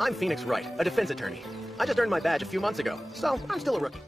I'm Phoenix Wright, a defense attorney. I just earned my badge a few months ago, so I'm still a rookie.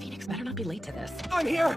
Phoenix better not be late to this. I'm here!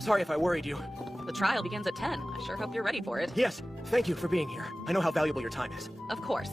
Sorry if I worried you. The trial begins at 10. I sure hope you're ready for it. Yes, thank you for being here. I know how valuable your time is. Of course.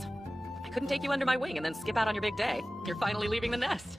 I couldn't take you under my wing and then skip out on your big day. You're finally leaving the nest.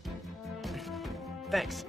Thanks.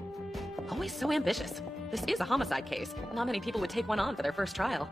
Always so ambitious. This is a homicide case. Not many people would take one on for their first trial.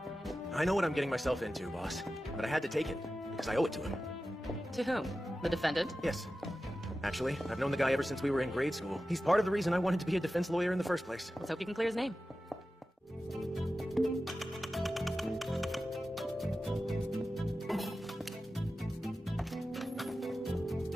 I know what I'm getting myself into, boss. But I had to take it, because I owe it to him. To whom? The defendant? Yes. Actually, I've known the guy ever since we were in grade school. He's part of the reason I wanted to be a defense lawyer in the first place. Let's hope you can clear his name.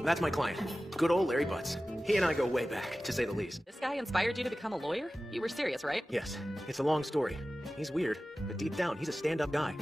That's my client. Good old Larry Butts. He and I go way back, to say the least. This guy inspired you to become a lawyer? You were serious, right? Yes, it's a long story. He's weird, but deep down, he's a stand-up guy.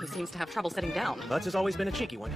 He seems to have trouble sitting down. Butts has always been a cheeky one.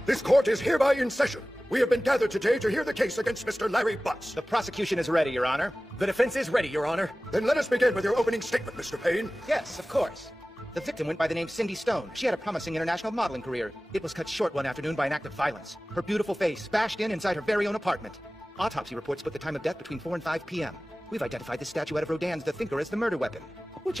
This court is hereby in session. We have been gathered today to hear the case against Mr. Larry Butts. The prosecution is ready, Your Honor. The defense is ready, Your Honor. Then let us begin with your opening statement, Mr. Payne. Yes, of course. The victim went by the name Cindy Stone. She had a promising international modeling career. It was cut short one afternoon by an act of violence. Her beautiful face bashed in inside her very own apartment. Autopsy reports put the time of death between 4 and 5 p.m. We've identified the statuette of Rodin's The Thinker as the murder weapon, which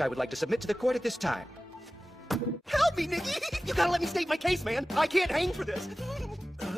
I would like to submit to the court at this time. Help me, Nikki! You gotta let me state my case, man. I can't hang for this.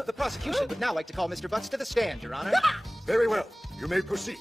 The prosecution would now like to call Mr. Butts to the stand, Your Honor. Ah! Very well. You may proceed.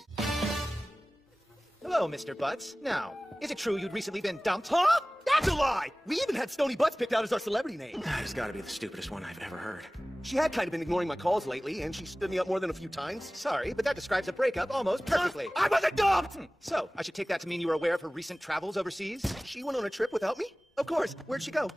Hello, Mr. Butts. Now, is it true you'd recently been dumped? Huh? That's a lie! We even had Stony Butts picked out as our celebrity name. That has got to be the stupidest one I've ever heard. She had kind of been ignoring my calls lately, and she stood me up more than a few times. Sorry, but that describes a breakup almost perfectly. I wasn't dumped! Hmm. So, I should take that to mean you were aware of her recent travels overseas? She went on a trip without me? Of course. Where'd she go?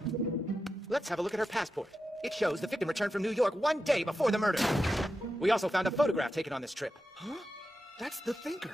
Let's have a look at her passport. It shows the victim returned from New York one day before the murder. We also found a photograph taken on this trip. Huh? That's the thinker.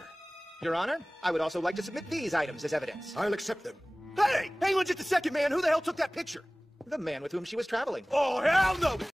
Your Honor, I would also like to submit these items as evidence. I'll accept them. Hey! Hang on just a second, man. Who the hell took that picture? The man with whom she was traveling. Oh, hell no!